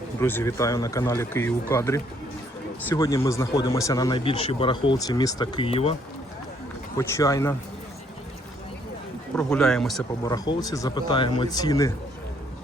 Друзі, вітаю на каналі Київ у кадрі. Сьогодні ми знаходимося на найбільшій барахолці міста Києва. Почайна. Прогуляємося по барахолці, запитаємо ціни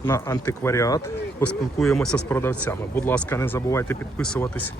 на антикваріат, поспілкуємося з продавцями. Будь ласка, не забувайте підписуватись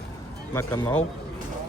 на канал,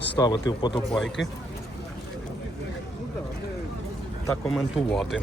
ставити вподобайки та коментувати.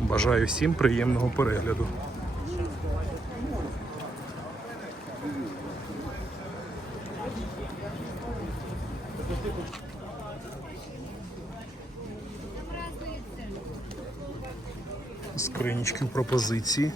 Бажаю всім приємного перегляду. Скринічки в пропозиції.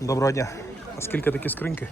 Доброго дня. А скільки такі скриньки?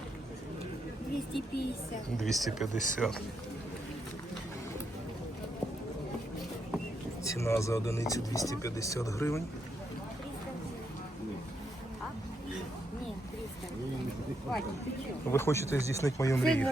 250. 250. Ціна за одиницю 250 гривень. Ви хочете здійснити мою мрію?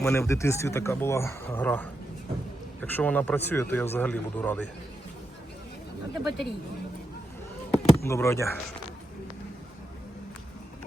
У мене в дитинстві така була гра. Якщо вона працює, то я взагалі буду радий. Надо батарейки. Доброго дня.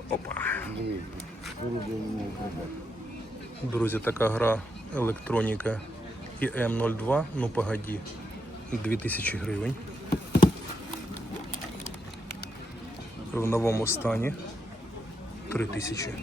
Опа. Друзі, така гра електроніка і М02, ну погоді, 2000 гривень. В новому стані 3000.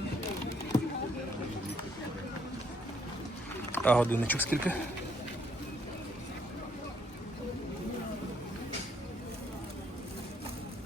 А годинничок скільки?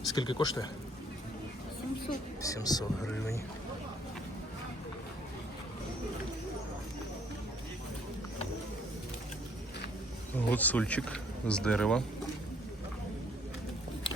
Скільки коштує? 700. 700 гривень. Гуцульчик з дерева.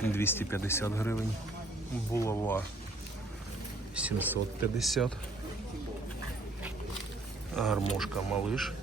250 гривень. Булава 750. Гармошка малыш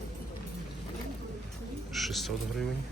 600 гривень.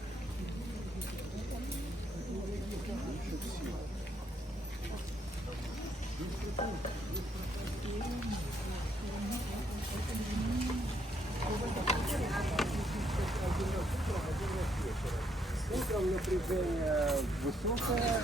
Утром напряжение высокое.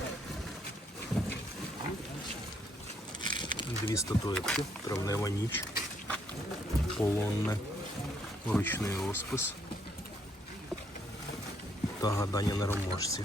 Дві статуетки, травнева ніч, полонне, ручний розпис та гадання на ромашці.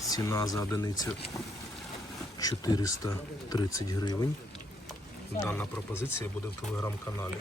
Ціна за одиницю 430 гривень. Дана пропозиція буде в телеграм-каналі.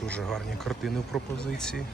Дуже гарні картини в пропозиції.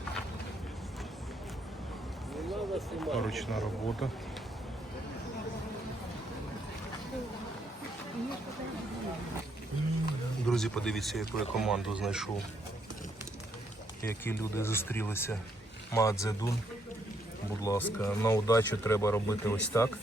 Ручна робота. Друзі, подивіться, яку я команду знайшов. Які люди зустрілися. Маадзедун. Будь ласка, на удачу треба робити ось так.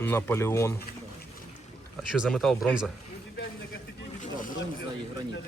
Наполеон. А що за метал? Бронза? Бронза і граніт.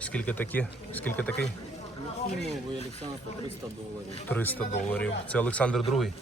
Скільки такі? Скільки такий? Олександр по 300 доларів. 300 доларів. Це Олександр II.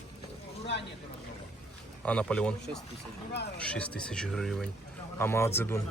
А Наполеон? 6 тисяч доларів. 6 тисяч гривень. А Маадзедун?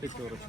П'ятерочка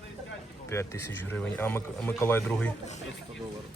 5 тисяч гривень. А Мик- Миколай II? 300 доларів.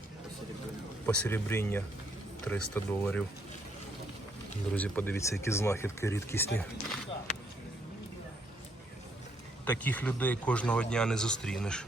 Посеребріння 300 доларів. Друзі, подивіться, які знахідки рідкісні. Таких людей кожного дня не зустрінеш.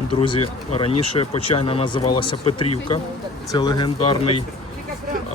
Друзі, раніше Почайна називалася Петрівка. Це легендарний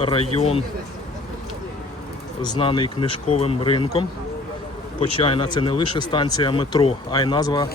район, знаний книжковим ринком. Почайна це не лише станція метро, а й назва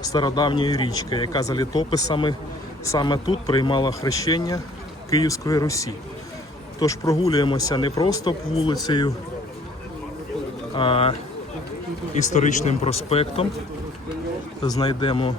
стародавньої річки, яка за літописами саме тут приймала хрещення Київської Русі. Тож прогулюємося не просто вулицею, а історичним проспектом. Знайдемо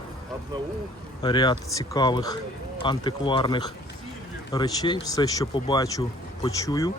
ряд цікавих антикварних речей. Все, що побачу, почую,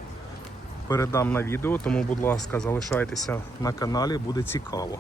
передам на відео. Тому, будь ласка, залишайтеся на каналі, буде цікаво.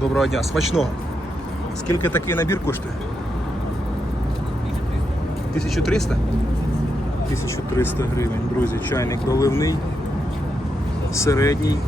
Доброго дня, смачного. Скільки такий набір коштує? 1300? 1300 гривень, друзі. Чайник доливний, середній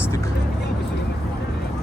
егоїстик.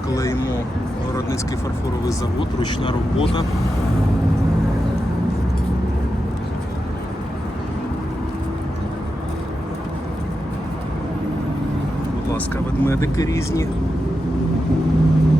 Клеймо Городницький фарфоровий завод, ручна робота. Будь ласка, ведмедики різні.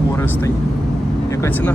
Користень. Яка ціна?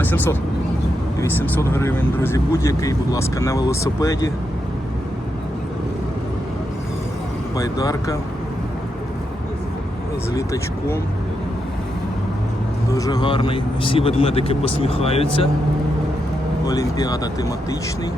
800. 800 гривень, друзі, будь-який, будь ласка, на велосипеді. Байдарка з літачком. Дуже гарний. Всі ведмедики посміхаються. Олімпіада тематичний.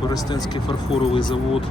Коростенський фарфоровий завод.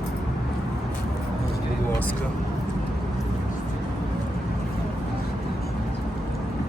Будь ласка.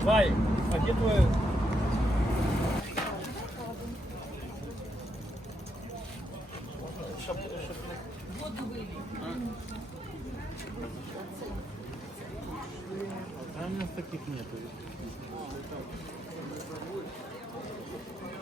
Вай, а где твой... А у нас таких нету.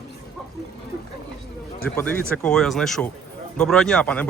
Друзі, Подивіться, кого я знайшов. Доброго дня, пане.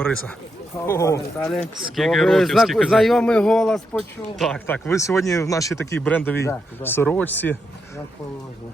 Ого. Далі. Скільки Добре, років, зна- скільки знайомий голос почув. Так, так. Ви сьогодні в нашій такій брендовій Да, да. сорочці. Як положено.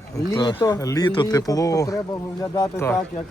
Літо, літо, тепло. Треба виглядати Так. так, як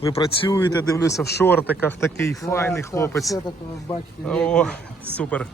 Ви працюєте, дивлюся в шортиках, такий файний Так, хлопець. Все таке ви бачите. О, супер.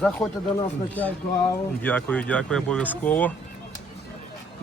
Заходьте до нас на чай каву. Дякую, дякую, обов'язково.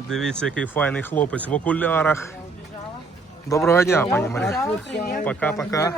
Дивіться, який файний хлопець в окулярах. Доброго дня, пані Марія. Пока-пока.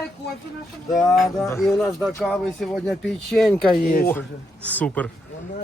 Да, да. І у нас до кави сьогодні печенька є. О, уже. супер.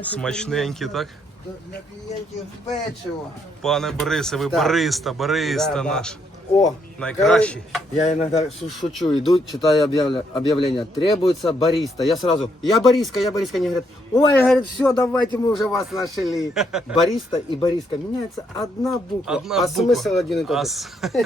Смачненькі, так? Для клієнтів печиво. Пане Борисе, ви бариста, бариста Да, да. наш. О, Найкращий. Я иногда шу- шучу, иду, читаю объявля- объявление. Требуется бариста. Я сразу, я бариска, я бариска. Они говорят, ой, говорит, все, давайте мы уже вас нашли. Бариста и бариска. Меняется одна буква, Одна а буква. смысл один и тот А же. с-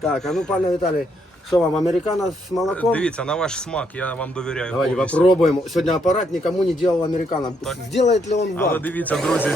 Так, а ну, пане Виталий, что вам, американо с молоком? Дивіться, на ваш смак, я вам довіряю. Давайте повністю. попробуем. Сегодня аппарат никому не делал американо. Сделает ли он Але вам? дивіться, друзі,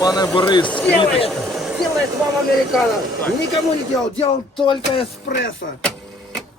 пане Борис, Делает, квіточка. делает вам американо. Никому не делал, делал только эспрессо.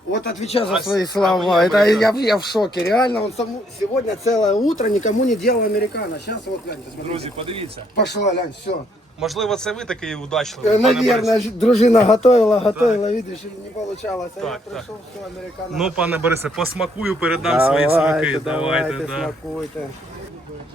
Вот отвечаю за А свои с- слова. а мне Это я, американо. я в шоке. Реально, он саму- сегодня целое утро никому не делал американо. Сейчас вот, гляньте, смотрите. Друзі, подивіться. Пошла, глянь, все. Можливо, це ви такий удачливий, пане Наверное, Борис. дружина готовила, готовила, видишь, и не получалось. А я Так, пришел, все, американо. Ну, пане Борисе, посмакую, передам свої смаки. Давайте, давайте, да. смакуйте.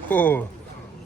О,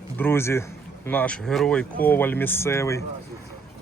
друзі, наш герой, коваль місцевий.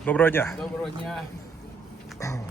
Доброго дня. Доброго дня.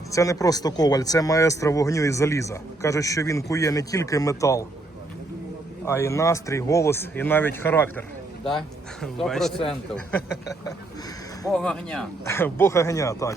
Це не просто коваль, це маестро вогню і заліза. Каже, що він кує не тільки метал, а й настрій, голос і навіть характер. Да? Сто Бачите? процентов. Бог огня. Бог огня, так.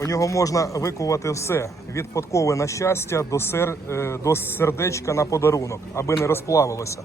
У нього можна викувати все від подкови на щастя до, сер, е, до сердечка на подарунок, аби не розплавилося.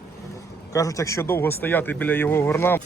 Кажуть, якщо довго стояти біля його горна.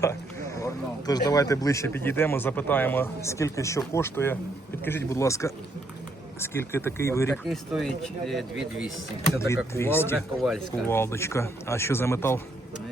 Так. Тож давайте ближче підійдемо, запитаємо, скільки що коштує. Підкажіть, будь ласка, скільки такий виріб? Такий стоїть е, 2200. Це така 2200. кувалда ковальська. Кувалдочка. А що за метал?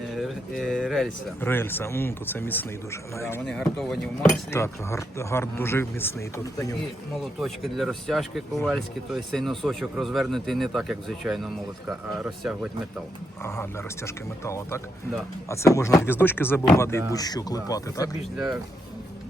Е, е, Рельса. Рельса. М, то це міцний дуже. Да, вони гартовані в маслі. Так, гард, гард дуже міцний тут. Такі молоточки для розтяжки ковальські, тобто цей носочок розвернутий не так, як звичайно молотка, а розтягувати метал. Ага, для розтяжки металу, так? Да. А це можна гвіздочки забивати і будь-що клепати, Це так? більш для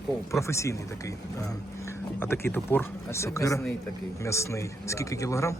ков. Професійний такий. Ага. А такий топор, А це сокира, м'ясний такий. м'ясний. Скільки кілограм?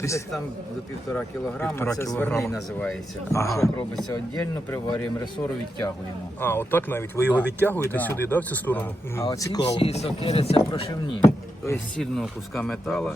Десь там до півтора кілограма, Півтора це кілограма. зверний називається. Ага. Мішок робиться віддільно, приварюємо ресору, відтягуємо. А, отак навіть. Ви його Да. відтягуєте Да. сюди, да, в цю сторону? Мгм, А оці Цікаво. всі сокири це прошивні. Тобто з сильного куска металу.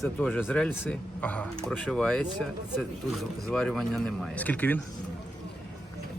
Це теж з рельси, Ага. прошивається. Це тут з- зварювання немає. Скільки він?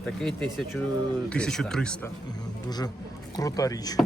Такий 1300. 1300. Мгм, Дуже крута річ.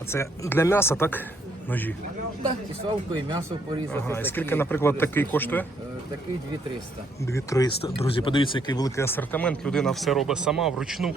А це для м'яса, так? Ножі. Так, і салку, і м'ясо порізати. Ага, і такі скільки, наприклад, такий коштує? Е, Такий 2300. 2300. Друзі, подивіться, який великий асортимент. Людина все робить сама вручну.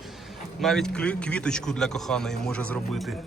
Навіть квіточку для коханої може зробити.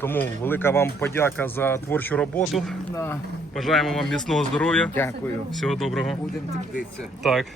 Тому велика вам подяка за творчу роботу. Да. Бажаємо вам міцного здоров'я. Дякую. Всього доброго. Будемо трудитися. Так.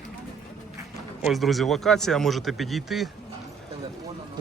Ось, друзі, локація, можете підійти,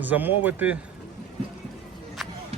замовити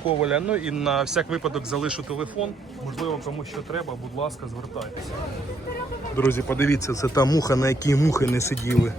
коваля. Ну і на всяк випадок залишу телефон. Можливо, кому що треба, будь ласка, звертайтеся. Друзі, подивіться, це та муха, на якій мухи не сиділи.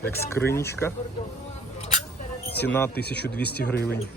Це як скринічка. Ціна 1200 гривень.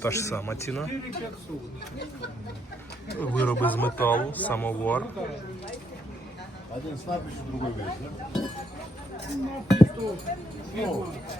Та ж сама ціна. Вироби з металу, самовар.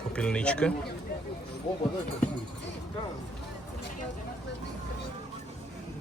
Попільничка.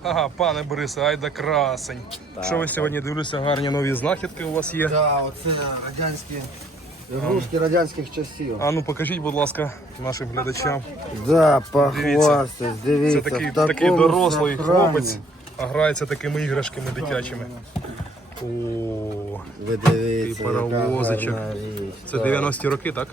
Ага, пане Борисе, айда красень. Що ви сьогодні дивлюся, гарні нові знахідки у вас є. Да, оце радянські ігрушки радянських часів. А ну покажіть, будь ласка, нашим глядачам. Да, похвастайтесь, Це такий, такий дорослий хлопець, а грається такими іграшками дитячими. О, Ви дивіться, Такий паровозичок. яка гарна річ. це 90-ті роки, так?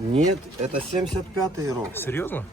Нет, это 75-й рок. Серйозно?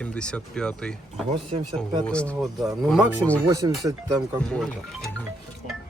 75-й. 85-й Гост. год, да. Ну, Паровозик. максимум 80 там какой-то.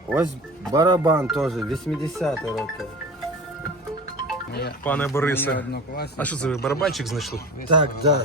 Ось барабан тоже, 80-й роки. Пане Борисе, а що це ви барабанчик знайшли? Так, да.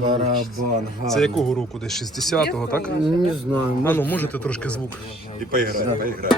Барабан. Це якого року? Десь 60-го, так? Не знаю, А ну можете трошки звук. И поиграть, поиграть.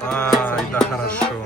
Ай, да хорошо.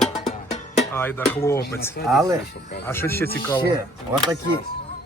Ай, да хлопець. але А що ще цікаво? ще отакі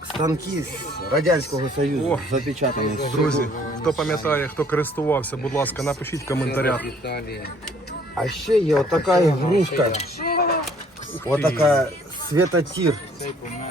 станки з Радянського Союзу О, запечатані. Друзі, хто пам'ятає, хто користувався, будь ласка, напишіть в коментарях. А ще є отака ігрушка. Отака светотир.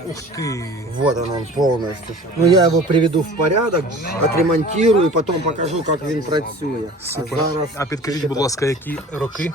Ух ти! Вот он, он полностью. Ну я его приведу в порядок, отремонтирую, потом покажу, как він працює. Супер. А зараз А підкажіть, будь ласка, які роки?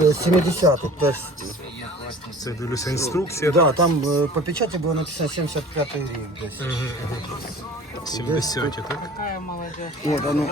е, 70-й. теж. Це дивлюся інструкція. Да, там е, по печаті було написано 75-й рік десь. 70 так? От, а ну,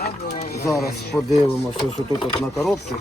зараз подивимося, що тут от на коробці.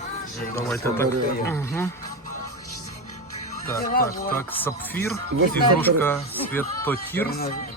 Давайте так. Так, так, так, сапфір, ігрушка, світотір,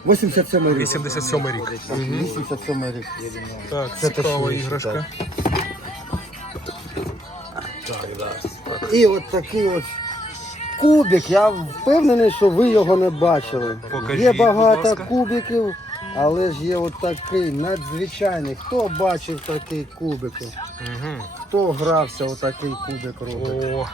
87 рік. 87 рік. 87 рік. Так, Це цікава іграшка. І от такий от кубик. Я впевнений, що ви його не бачили. Покажіть, є будь багато ласка. кубиків, але ж є от такий надзвичайний. Хто бачив такий кубик? Угу. Хто грався у такий кубик робить? О,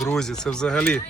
друзі, це взагалі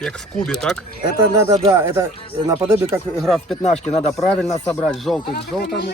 як в кубі, так? Это надо, да, это наподобие как игра в пятнашки. Надо правильно собрать желтый к желтому,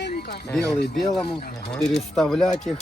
белый белому, переставлять их,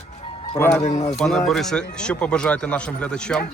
правильно Пане знать. Борисе, що побажаєте нашим глядачам?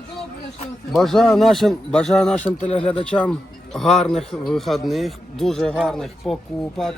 Бажаю нашим, бажаю нашим телеглядачам гарних вихідних, дуже гарних покупок.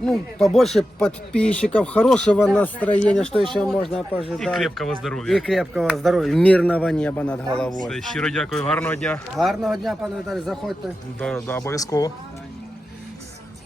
Ну, побольше подписчиков, хорошего настроения, что еще можно І пожелать. крепкого И здоров'я. крепкого здоровья, мирного неба над головой. Щиро дякую, гарного дня. Гарного дня, пане Віталій, заходьте. Да, да, обов'язково.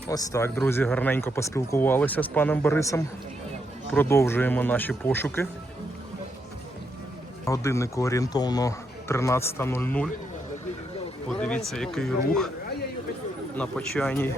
Ось так, друзі, гарненько поспілкувалися з паном Борисом. Продовжуємо наші пошуки. Годиннику орієнтовно 13.00. Подивіться, який рух на почайній.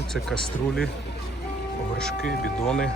Вироби продаються, каструлі, горшки, бідони.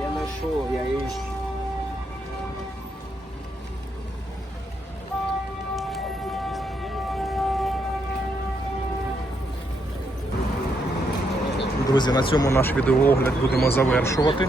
Я нашел, я ищу. Друзі, на цьому наш відеоогляд будемо завершувати.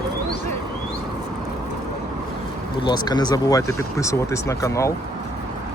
Будь ласка, не забувайте підписуватись на канал,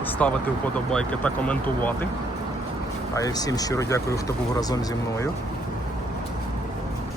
ставити вподобайки та коментувати. А я всім щиро дякую, хто був разом зі мною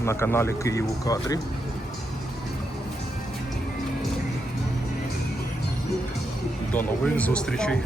на каналі Київ у кадрі. До нових зустрічей!